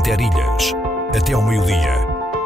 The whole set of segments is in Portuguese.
Interilhas, até ao meio-dia,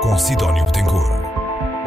com Sidónio Betancourt,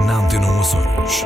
na Antena Açores.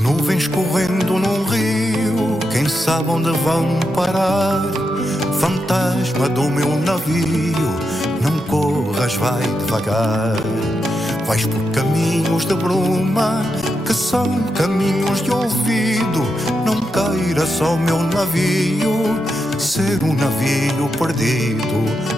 Nuvens correndo num rio, quem sabe onde vão parar? Fantasma do meu navio, não corras, vai devagar. Vais por caminhos de bruma, que são caminhos de ouvido. Não queira só meu navio ser um navio perdido.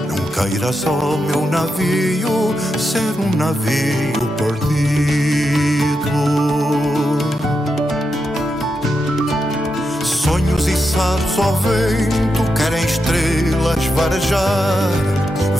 Não queira só meu navio ser um navio perdido. Sonhos içados ao vento querem estrelas varejar,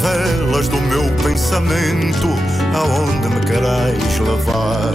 velas do meu pensamento, aonde me quereis levar.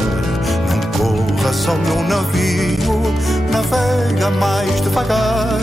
Não corra só meu navio, navega mais devagar,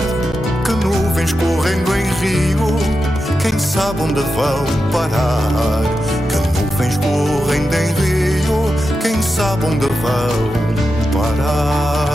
que nuvens correndo em rio, quem sabe onde vão parar. Que nuvens correndo em rio, quem sabe onde vão parar.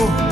Venho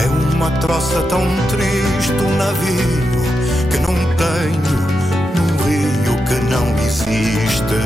é uma troça tão triste, um navio que não tenho, num rio que não existe.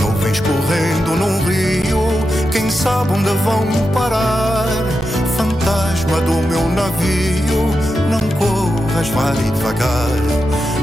Nuvens correndo num rio, quem sabe onde vão parar? Fantasma do meu navio, não corras, vai devagar.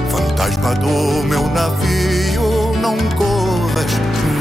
Fantasma do meu navio, não corras,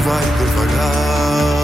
vai devagar.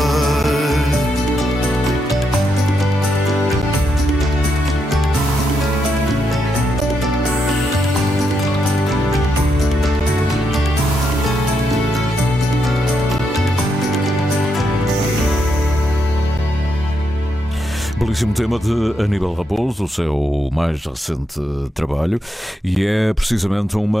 Belíssimo tema de Aníbal Raposo, o seu mais recente trabalho, e é precisamente uma,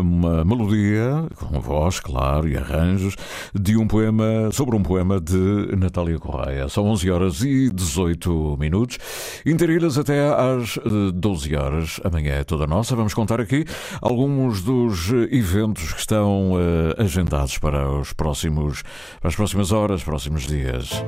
uma melodia, com voz, claro, e arranjos, de um poema, sobre um poema de Natália Correia. São 11 horas e 18 minutos, interilhas até às 12 horas. Amanhã é toda nossa. Vamos contar aqui alguns dos eventos que estão uh, agendados para os próximos, para as próximas horas, próximos dias.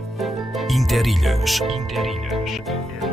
Interilhas. Interilhas. yeah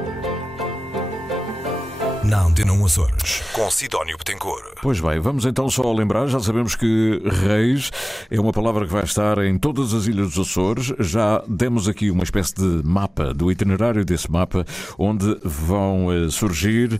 Na Antena Açores, com Sidónio Betancourt. Pois bem, vamos então só lembrar, já sabemos que Reis é uma palavra que vai estar em todas as ilhas dos Açores. Já demos aqui uma espécie de mapa, do itinerário desse mapa, onde vão uh, surgir uh,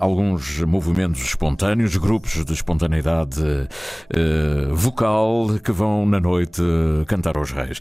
alguns movimentos espontâneos, grupos de espontaneidade uh, vocal que vão na noite cantar aos Reis.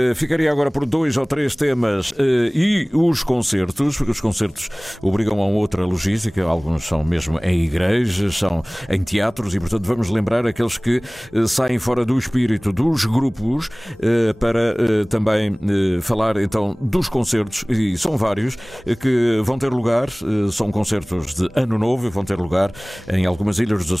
ficaria agora por dois ou três temas e os concertos, porque os concertos obrigam a outra logística, alguns são mesmo em igrejas, são em teatros e, portanto, vamos lembrar aqueles que eh, saem fora do espírito dos grupos eh, para eh, também falar então dos concertos, e são vários, que vão ter lugar, são concertos de Ano Novo e vão ter lugar em algumas ilhas dos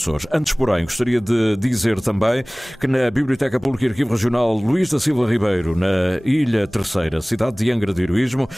Açores. Antes, porém, gostaria de dizer também que na Biblioteca Pública e Arquivo Regional Luís da Silva Ribeiro, na Ilha Terceira, cidade de Angra do Heroísmo,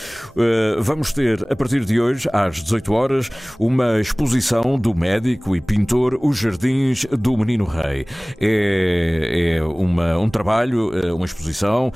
vamos ter, a partir de hoje, às 18 horas, uma exposição do médico e pintor Os Jardins do Menino Rei. É, é uma, um trabalho, uma exposição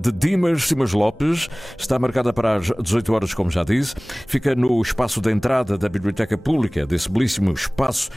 de Dimas Simas Lopes, está marcada para as 18 horas, como já disse, fica no espaço de entrada da Biblioteca Pública, desse belíssimo espaço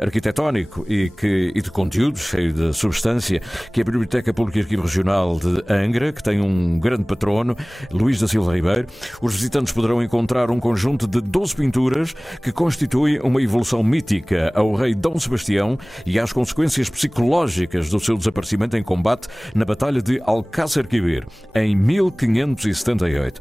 arquitetónico e, que, e de conteúdo, cheio de substância, que é a Biblioteca Pública e Arquivo Regional de Angra, que tem um grande patrono, Luís da Silva Ribeiro. Os visitantes poderão encontrar um conjunto de 12 pinturas que constituem uma evolução mítica ao rei Dom Sebastião e às consequências psicológicas do seu desaparecimento em combate na Batalha de Alcácer Quibir, em 1578.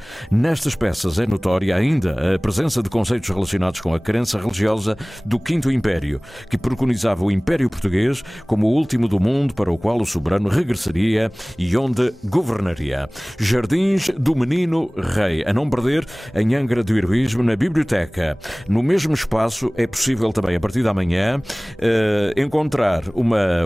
Nestas peças é notória ainda a presença de conceitos relacionados com a crença religiosa do Quinto Império, que preconizava o Império Português como o último do mundo para o qual o soberano regressaria e onde governaria. Jardins do Menino Rei, a não perder em Angra do Heroísmo, na Biblioteca No mesmo espaço é possível também, a partir da amanhã, uh, encontrar uma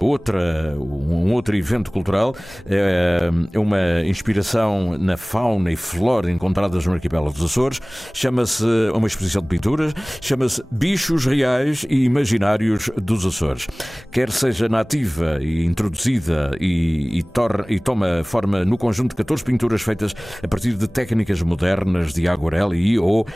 outra, um outro evento cultural, uh, uma inspiração na fauna e flora encontradas no arquipélago dos Açores. Chama-se uma exposição de pinturas, chama-se Bichos Reais e Imaginários dos Açores. Quer seja nativa e introduzida e, e, e toma forma no conjunto de 14 pinturas feitas a partir de técnicas modernas de aguarela e ou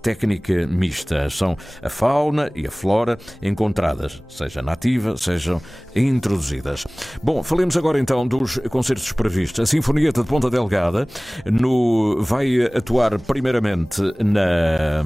técnica mista. São a fauna e a flora encontradas, seja nativa, sejam introduzidas. Bom, falemos agora então dos concertos previstos. A Sinfonieta de Ponta Delgada no, vai atuar primeiramente na,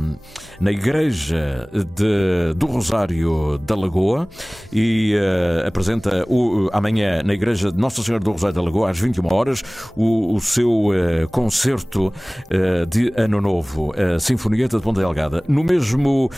na Igreja de, do Rosário da Lagoa e uh, apresenta o, amanhã na Igreja de Nossa Senhora do Rosário da Lagoa às 21 horas o, o seu uh, concerto uh, de Ano Novo, a Sinfonieta de Ponta Delgada. No mesmo, o,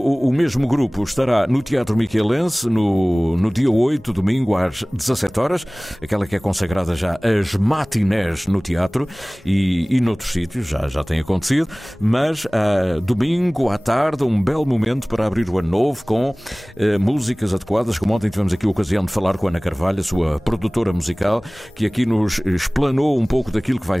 o mesmo grupo estará no Teatro Miquelense no, no dia 8, domingo, às 17 horas, aquela que é consagrada já às matinés no teatro e, e noutros sítios, já, já tem acontecido, mas uh, domingo à tarde, um belo momento para abrir o ano novo com uh, músicas adequadas, como ontem tivemos aqui a ocasião de falar com Ana Carvalho, a sua produtora musical, que aqui nos explanou um pouco daquilo que vai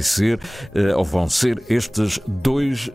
ser, uh, ou vão ser, estes dois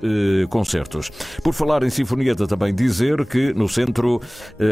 concertos. Por falar em Sinfonieta, também dizer que no Centro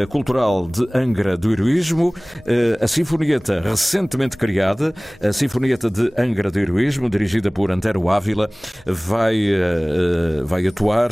Cultural de Angra do Heroísmo, a Sinfonieta recentemente criada, a Sinfonieta de Angra do Heroísmo, dirigida por Antero Ávila, vai, uh, vai atuar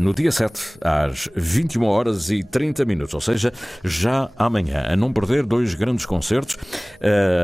no dia 7, às 21 horas e 30 minutos, ou seja, já amanhã. A não perder dois grandes concertos.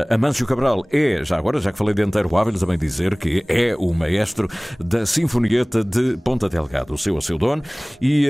Amâncio Cabral é, já agora, já que falei de Antero Ávila, também dizer que é o maestro da Sinfonieta de Ponta Delgado, o seu a seu dono, e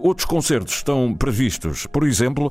outros concertos estão previstos. Por exemplo,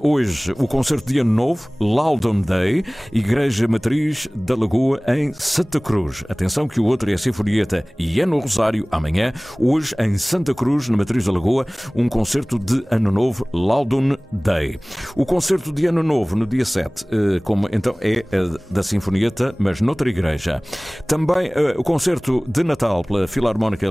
hoje o concerto de Ano Novo, Loudon Day, Igreja Matriz da Lagoa em Santa Cruz. Atenção que o outro é a Sinfonieta e é no Rosário amanhã. Hoje em Santa Cruz, na Matriz da Lagoa, um concerto de Ano Novo, Loudon Day. O concerto de Ano Novo no dia 7, eh, como então é da Sinfonieta, mas noutra igreja. Também o concerto de Natal pela Filarmónica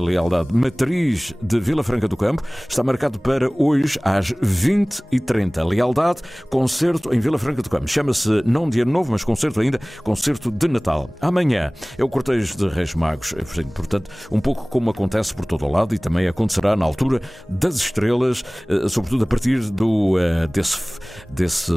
Lealdade Matriz de Vila Franca do Campo está marcado para hoje às 20h30. Lealdade, concerto em Vila Franca do Campo. Chama-se não Ano Novo, mas concerto ainda, concerto de Natal. Amanhã é o cortejo de Reis Magos, portanto, um pouco como acontece por todo o lado e também acontecerá na altura das estrelas, eh, sobretudo a partir do, eh, desse, desse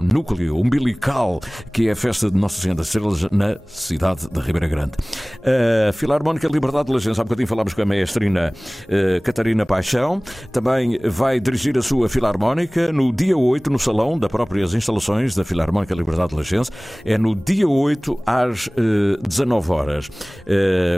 núcleo umbilical que é a festa de Nossa Senhora das Estrelas na cidade de Ribeira Grande. A Filarmónica Liberdade de Lagença, há bocadinho falámos com a maestrina eh, Catarina Paixão, também vai dirigir a sua Filarmónica no dia 8, no salão das próprias instalações da Filarmónica Liberdade de Lagença. É no dia 8 às 19 horas,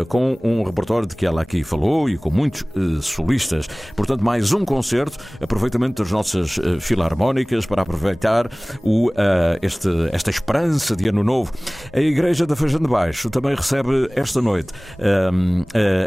com um repertório de que ela aqui falou e com muitos solistas. Portanto, mais um concerto, aproveitamento das nossas filarmónicas para aproveitar o, este, esta esperança de ano novo. A Igreja da Feijão de Baixo também recebe esta noite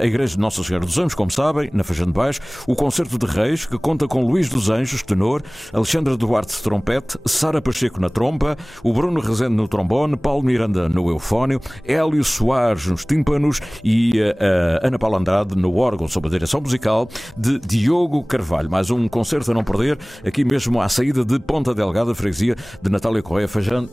a Igreja de Nossa Senhora dos Como sabem, na Feijão de Baixo, o concerto de Reis, que conta com Luís dos Anjos, tenor, Alexandre Duarte, trompete, Sara Pacheco na trompa, o Bruno Rezende no trombone, Paulo Miranda no eufónio, Hélio Soares nos tímpanos e uh, Ana Paula Andrade no órgão sob a direção musical de Diogo Carvalho. Mais um concerto a não perder, aqui mesmo à saída de Ponta Delgada, freguesia de Natália Correia Fajã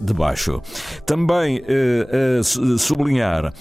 de Baixo. Também uh, uh, sublinhar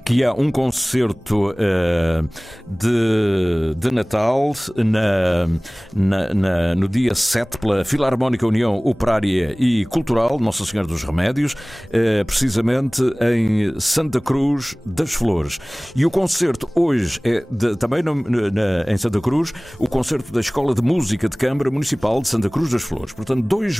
que há um concerto uh, de, de Natal na, na, na, no dia 7 pela Filarmónica União Operária e Cultural Nossa Senhora dos Remédios, uh, precisamente em Santa Cruz das Flores. E o concerto hoje é de, também no, na, em Santa Cruz, o concerto da Escola de Música de Câmara Municipal de Santa Cruz das Flores. Portanto, dois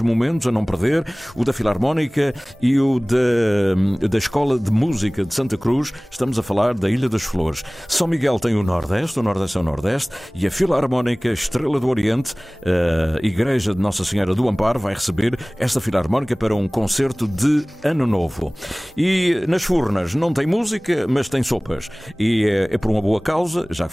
momentos a não perder, o da Filarmónica e o da, da Escola de Música de Santa Cruz Estamos a falar da Ilha das Flores. São Miguel tem o Nordeste, o Nordeste é o Nordeste, e a Filarmónica Estrela do Oriente, a Igreja de Nossa Senhora do Amparo, vai receber esta Filarmónica para um concerto de Ano Novo. E nas Furnas não tem música, mas tem sopas. E é, é por uma boa causa, já que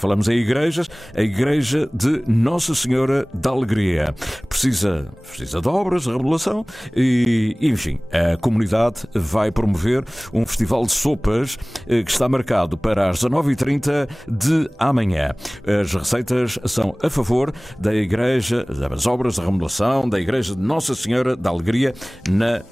falamos em igrejas, a Igreja de Nossa Senhora da Alegria. Precisa, precisa de obras, de remodelação, e, enfim, a comunidade vai promover um festival de sopas que está marcado para as 19h30 de amanhã. As receitas são a favor da Igreja, das obras de remodelação da Igreja de Nossa Senhora da Alegria, na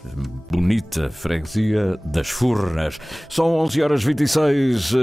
bonita freguesia das Furnas. São 11 horas 26 uh,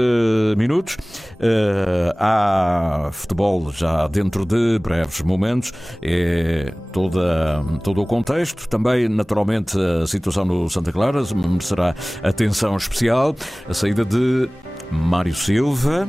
minutos. Uh, há futebol já dentro de breves momentos. É toda, todo o contexto. Também, naturalmente, a situação no Santa Clara merecerá atenção especial. A saída de Mário Silva.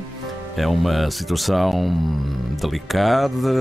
É uma situação delicada,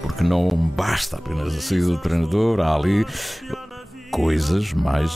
porque não basta apenas a saída do treinador, há ali coisas mais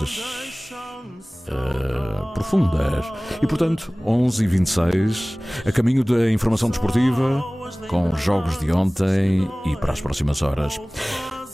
uh, profundas. E portanto, 11 e 26 a caminho da informação desportiva, com jogos de ontem e para as próximas horas.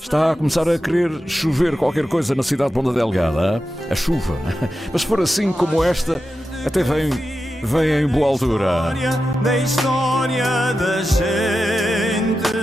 Está a começar a querer chover qualquer coisa na cidade de Ponta Delgada, a chuva. Mas se for assim como esta, até vem, vem em boa altura. Da história da gente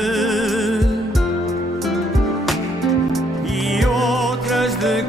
e outras de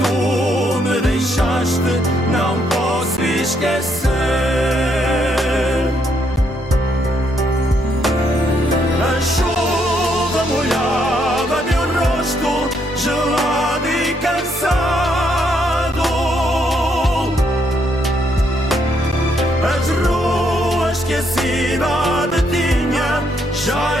As ruas que a cidade tinha já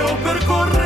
eu percorrera.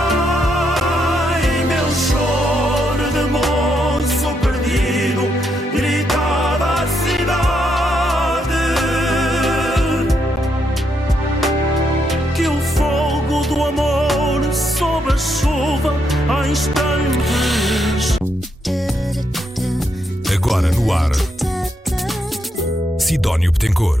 Betancourt.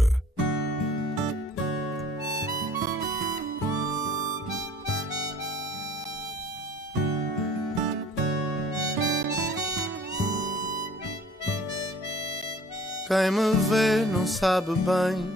Quem me vê não sabe bem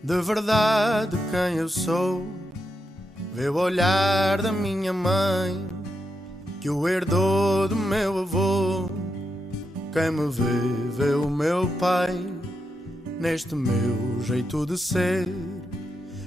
de verdade quem eu sou. Vê o olhar da minha mãe que o herdou do meu avô. Quem me vê, vê o meu pai neste meu jeito de ser.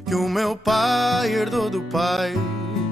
Que o meu pai herdou do pai,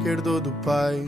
que herdou do pai,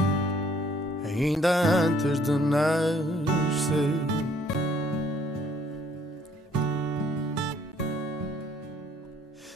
ainda antes de nascer.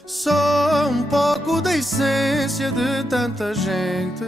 Sou um pouco da essência de tanta gente.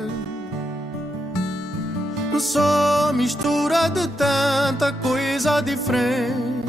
Só mistura de tanta coisa diferente.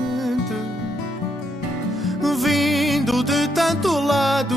Vindo de tanto lado,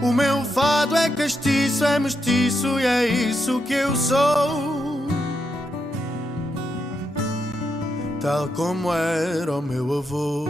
o meu fado é castiço, é mestiço e é isso que eu sou. Tal como era o meu avô.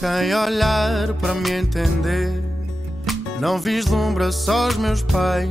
Quem olhar para me entender não vislumbra só os meus pais.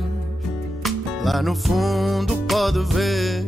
Lá no fundo pode ver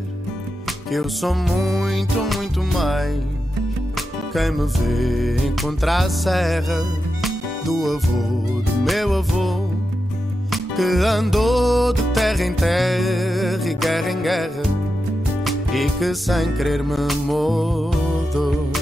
que eu sou muito, muito mais. Quem me vê encontrar a serra do avô, do meu avô, que andou de terra em terra e guerra em guerra, e que sem querer me mudou.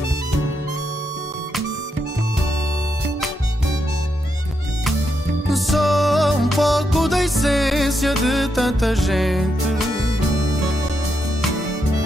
Sou um pouco da essência de tanta gente.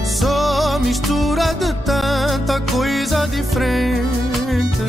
Sou mistura de tanta coisa diferente.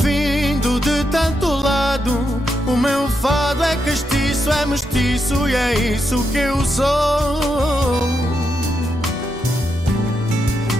Vindo de tanto lado, o meu fado é castiço, é mestiço e é isso que eu sou.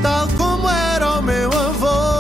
Tal como era o meu avô.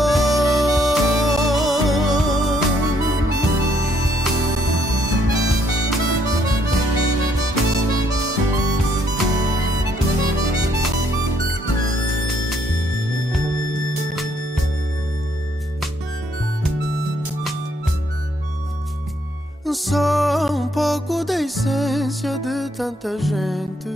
Tanta gente.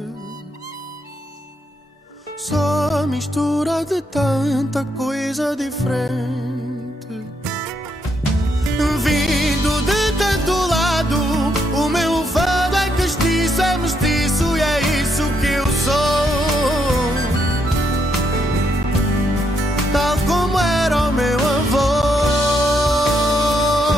Só mistura de tanta coisa diferente.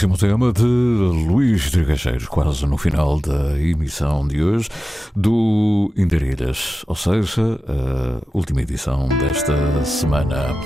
Belíssimo tema de Luís Trigacheiros, quase no final da emissão de hoje do Indarilhas, ou seja, a última edição desta semana.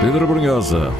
Pedro Brunhosa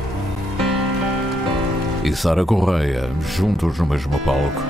e Sara Correia, juntos no mesmo palco,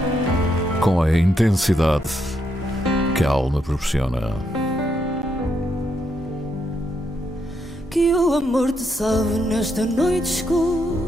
com a intensidade que a alma proporciona. Que o amor te salve nesta noite escura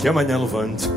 Que amanhã levante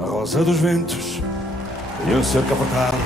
a rosa dos ventos e um ser capotado.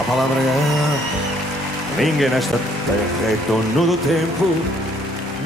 A palavra é. Ninguém nesta terra é dono do tempo.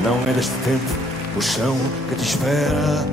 Não é deste tempo o chão que te espera.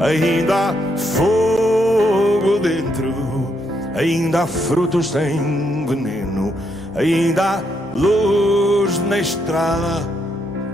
Ainda há fogo dentro, ainda há frutos sem veneno, ainda há luz na estrada.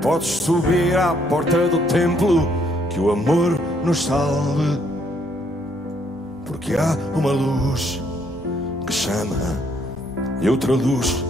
Podes subir à porta do templo que o amor nos salve. Porque há uma luz que chama e outra luz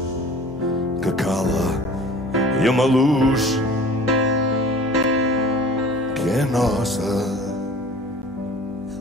que cala, e uma luz que é nossa.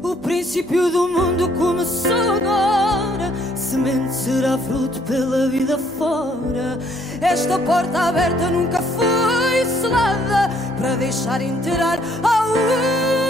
O princípio do mundo começou agora. Semente será fruto pela vida fora. Esta porta aberta nunca foi selada para deixar entrar a última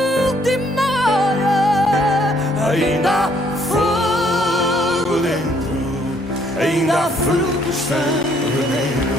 hora. Ainda há fogo dentro, ainda há frutos sem veneno,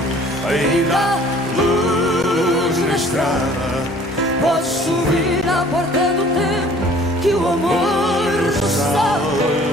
ainda há luz na estrada. Podes subir à porta do tempo que o amor nos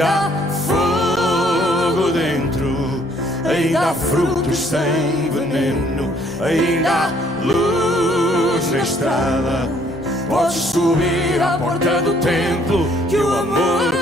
Ainda há fogo dentro, ainda há frutos sem veneno, ainda há luz na estrada. Podes subir à porta do templo que o amor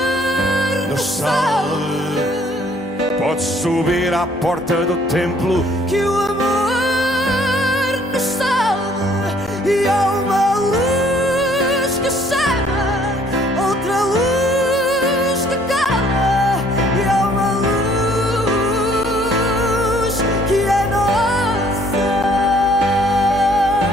nos salve. Podes subir à porta do templo que o amor nos salve e há uma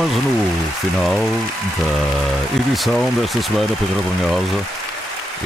Quase no final da edição desta semana, Pedro Brunhosa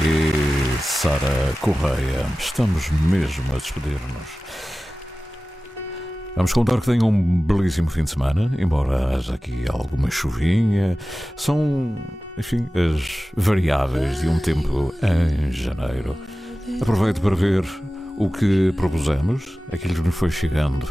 e Sara Correia. Estamos mesmo a despedir-nos. Vamos contar que tenham um belíssimo fim de semana, embora haja aqui alguma chuvinha. São, enfim, as variáveis de um tempo em janeiro. Aproveito para ver o que propusemos, aquilo que nos foi chegando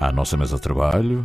à nossa mesa de trabalho.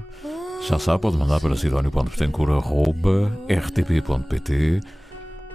Já sabe, pode mandar para sidónio.betancourt.rtp.pt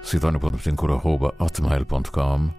sidónio.betancourt.hotmail.com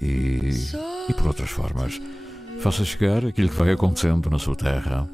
e, e por outras formas. Faça chegar aquilo que vai acontecendo na sua terra,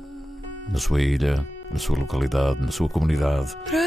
na sua ilha, na sua localidade, na sua comunidade. para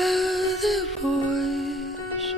depois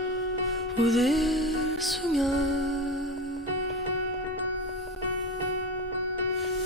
poder sonhar.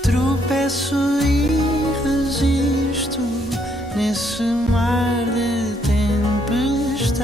Tropeço e resisto nesse mar de tempestade.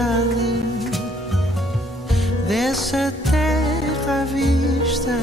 Dessa terra vista,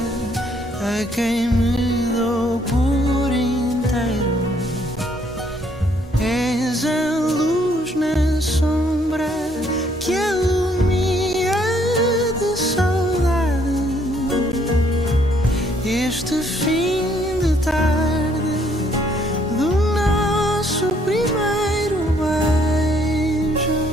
a quem me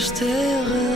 das terras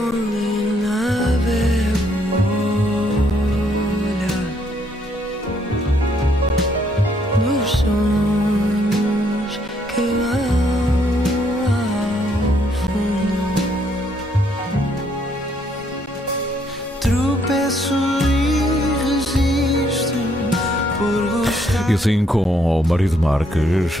com o marido Marques,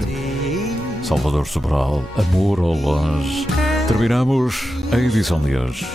Salvador Sobral, Amor ao Longe, terminamos a edição de hoje.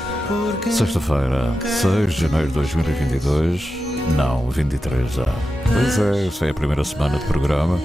Sexta-feira, 6 de janeiro de 2022. Não, 23 já. Pois é, esta é a primeira semana de programa.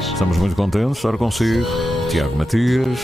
Estamos muito contentes de estar consigo. Tiago Matias,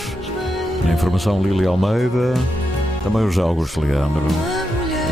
na informação Lili Almeida, também o José Augusto Leandro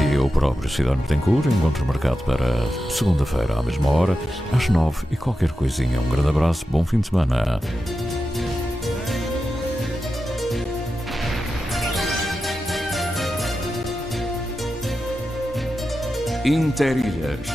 e eu próprio, Cidano Betancourt. Encontro marcado para segunda-feira, à mesma hora, às 9 e qualquer coisinha. Um grande abraço, bom fim de semana. Interilhas.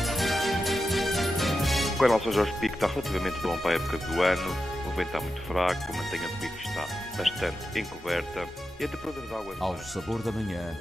Com relação ao Jorge Pico, está relativamente bom para a época do ano. O vento está muito fraco, a mantenha de pico está bastante encoberta e a temperatura das águas. Ao sabor da manhã,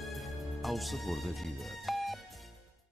ao sabor da vida.